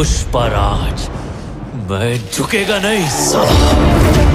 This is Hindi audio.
पुष्पराज मैं झुकेगा नहीं। साला